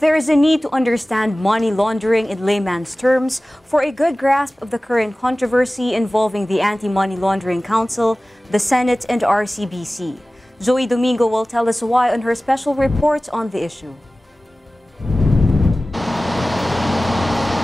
There is a need to understand money laundering in layman's terms for a good grasp of the current controversy involving the Anti-Money Laundering Council, the Senate, and RCBC. Joeie Domingo will tell us why on her special report on the issue.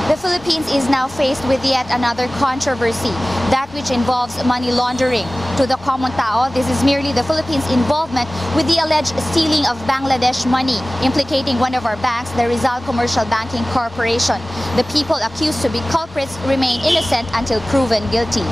The Philippines is now faced with yet another controversy, that which involves money laundering. To the common tao, this is merely the Philippines' involvement with the alleged stealing of Bangladesh money, implicating one of our banks, the Rizal Commercial Banking Corporation. The people accused to be culprits remain innocent until proven guilty.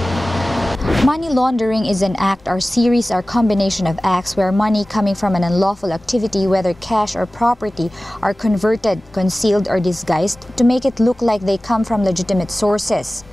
Money laundering is an act or series or combination of acts where money coming from an unlawful activity, whether cash or property, are converted, concealed, or disguised to make it look like they come from legitimate sources.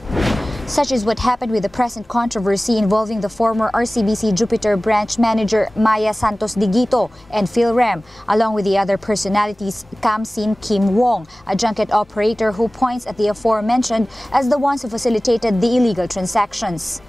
Such is what happened with the present controversy involving the former RCBC Jupiter branch manager Maya Santos Deguito and Philrem, along with the other personalities Kam Sin Kim Wong, a junket operator who points at the aforementioned as the ones who facilitated the illegal transactions.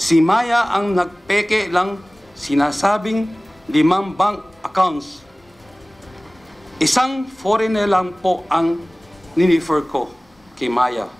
Si Maya ang nagpeke lang sinasabing limang bank accounts. Isang foreigner lang po ang ninifer ko kay Maya.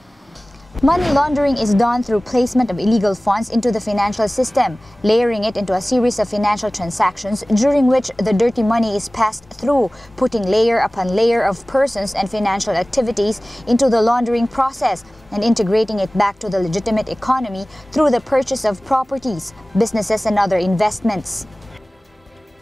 Money laundering is done through placement of illegal funds into the financial system, layering it into a series of financial transactions during which the dirty money is passed through, putting layer upon layer of persons and financial activities into the laundering process and integrating it back to the legitimate economy through the purchase of properties, businesses, and other investments.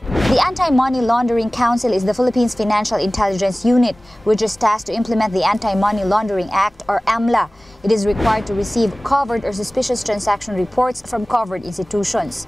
The Anti-Money Laundering Council is the Philippines Financial Intelligence Unit, which is tasked to implement the Anti-Money Laundering Act, or AMLA. It is required to receive covered or suspicious transaction reports from covered institutions.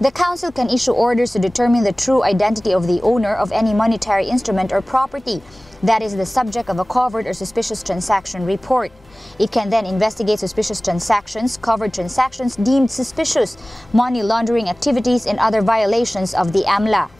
The Council can issue orders to determine the true identity of the owner of any monetary instrument or property that is the subject of a covered or suspicious transaction report. It can then investigate suspicious transactions, covered transactions deemed suspicious, money laundering activities, and other violations of the AMLA.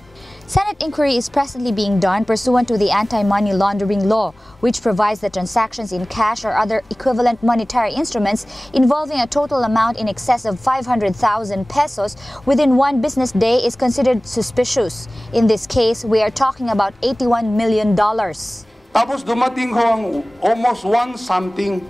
Senate inquiry is presently being done pursuant to the anti-money laundering law, which provides that transactions in cash or other equivalent monetary instruments involving a total amount in excess of 500,000 pesos within one business day is considered suspicious. In this case, we are talking about 81 million dollars. Tapos dumating ho ang almost one something.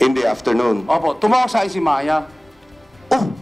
in the afternoon. Opo, tumawag sa akin si Maya. Oh,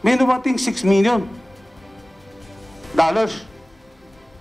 may dumating 6 million dollars.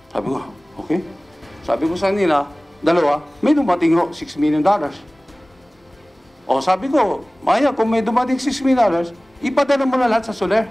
Sabi ko, okay. Sabi ko sa nila, dalawa, may dumating ho 6 million dollars. O sabi ko, Maya, kung may dumating 6 million dollars, ipadala mo na lahat sa Soler.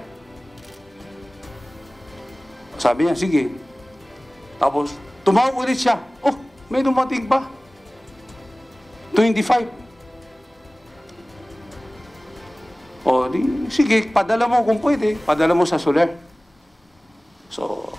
Sabi niya, sige. Tapos, tumawag ulit siya. Oh, may dumating pa. 25. O, di, sige, padala mo kung pwede. Padala mo sa Soler. So,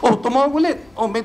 oh, tumawag ulit. Oh, may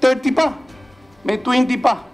30 pa. May 20 pa.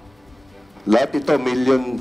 Lahat ito, million.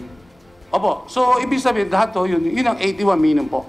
Opo, so ibig sabihin, lahat to, yun, yun ang 81 million po.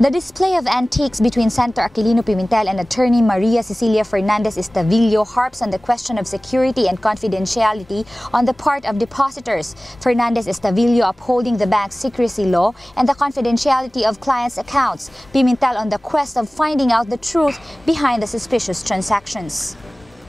The display of antiques between Senator Aquilino Pimentel and attorney Maria Cecilia Fernandez Estavillo harps on the question of security and confidentiality on the part of depositors. Fernandez Estavillo upholding the bank's secrecy law and the confidentiality of clients' accounts. Pimentel on the quest of finding out the truth behind the suspicious transactions.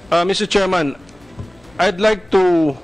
Uh, Mr. Chairman, I'd like to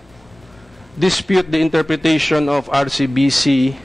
dispute the interpretation of RCBC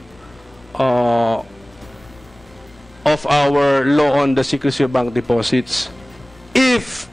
uh, of our law on the secrecy of bank deposits. If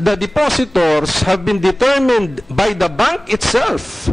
the depositors have been determined by the bank itself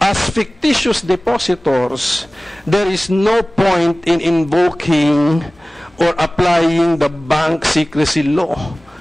as fictitious depositors, there is no point in invoking or applying the bank secrecy law.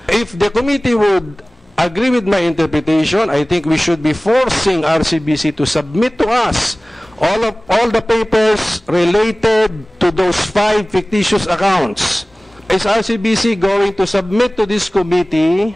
If the committee would agree with my interpretation, I think we should be forcing RCBC to submit to us all of all the papers related to those five fictitious accounts. Is RCBC going to submit to this committee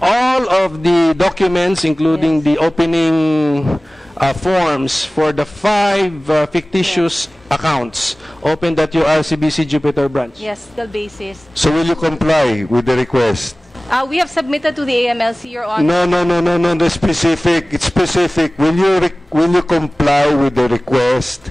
all of the documents, including the opening uh, forms for the five uh, fictitious accounts opened at your RCBC Jupiter branch? Yes, the basis. So will you comply with the request? Uh, we have submitted to the AMLC, Your Honor. No, no, no, no, no. The specific. It's specific. Will you will you comply with the request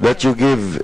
that you give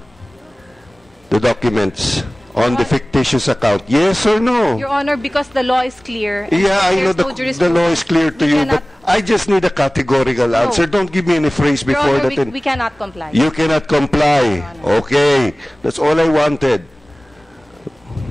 the documents on the fictitious account? Yes or no? Your Honor, because the law is clear. Yeah, I know the, no the law is clear to we you, cannot- but I just need a categorical answer. Don't give me any phrase Your before Honor, that. we, we cannot comply. You cannot comply. Okay, that's all I wanted.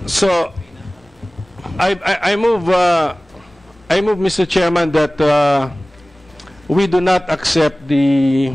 So, I, I, I move, uh, I move, Mr. Chairman, that uh, we do not accept the,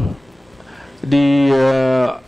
the uh,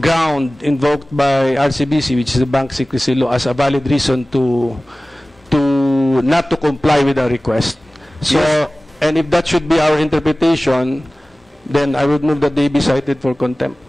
ground invoked by RCBC, which is the bank secrecy law, as a valid reason to, to not to comply with our request. So, Yes. and if that should be our interpretation, then I would move that they be cited for contempt.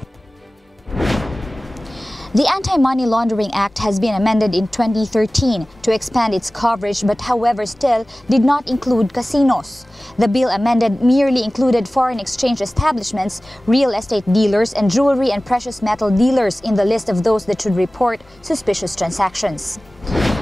The Anti-Money Laundering Act has been amended in 2013 to expand its coverage but however still did not include casinos. The bill amended merely included foreign exchange establishments, real estate dealers, and jewelry and precious metal dealers in the list of those that should report suspicious transactions.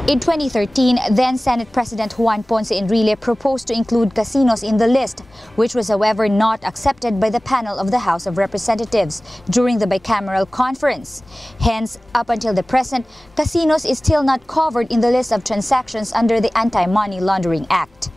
In 2013, then Senate President Juan Ponce Enrile proposed to include casinos in the list, which was however not accepted by the panel of the House of Representatives during the bicameral conference. Hence, up until the present, casinos is still not covered in the list of transactions under the Anti-Money Laundering Act.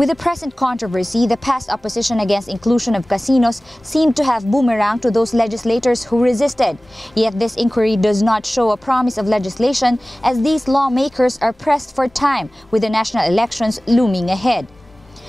With the present controversy, the past opposition against inclusion of casinos seemed to have boomerang to those legislators who resisted. Yet this inquiry does not show a promise of legislation as these lawmakers are pressed for time with the national elections looming ahead.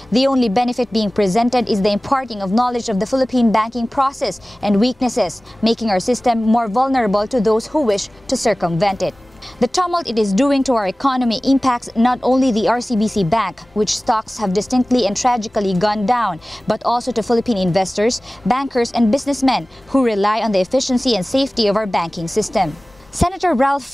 The only benefit being presented is the imparting of knowledge of the Philippine banking process and weaknesses, making our system more vulnerable to those who wish to circumvent it. The tumult it is doing to our economy impacts not only the RCBC Bank, which stocks have distinctly and tragically gone down, but also to Philippine investors, bankers, and businessmen who rely on the efficiency and safety of our banking system. Senator Ralph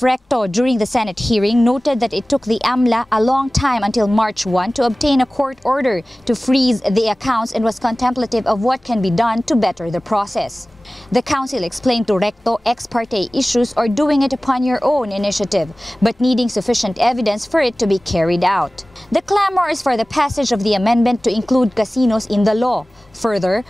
Recto during the Senate hearing noted that it took the AMLA a long time until March 1 to obtain a court order to freeze the accounts and was contemplative of what can be done to better the process. The council explained to Recto ex parte issues or doing it upon your own initiative, but needing sufficient evidence for it to be carried out. The clamor is for the passage of the amendment to include casinos in the law. Further,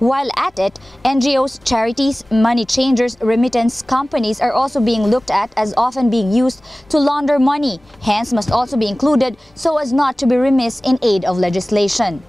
while at it, NGOs, charities, money changers, remittance companies are also being looked at as often being used to launder money, hence must also be included so as not to be remiss in aid of legislation.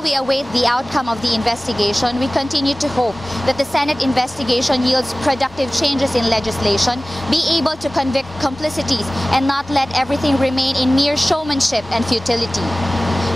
While we await the outcome of the investigation, we continue to hope that the Senate investigation yields productive changes in legislation, be able to convict complicities, and not let everything remain in mere showmanship and futility.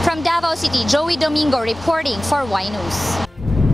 From Davao City, Joeie Domingo reporting for Why News.